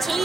14.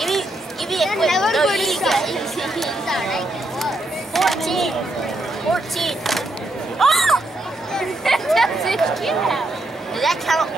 Give me, give me a quick. never no, going to stop. 14. 14. Oh! That's a cute house. Did that count?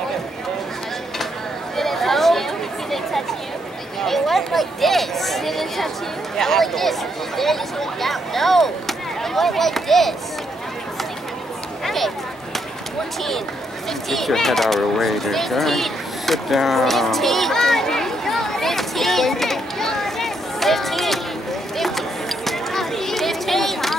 Did it touch you? Did it touch you? It went like this. Did it touch you? Yeah, it went like this. Then it just went down. No. It went like this. Okay. 14. 15. Get your head out of the way there, 15, Sit down. 15.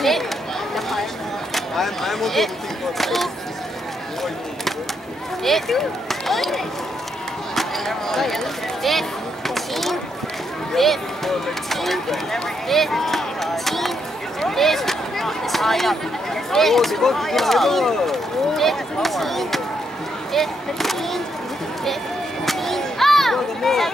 ねえ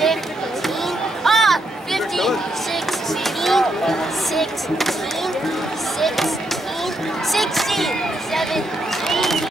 え 15, 16, 17,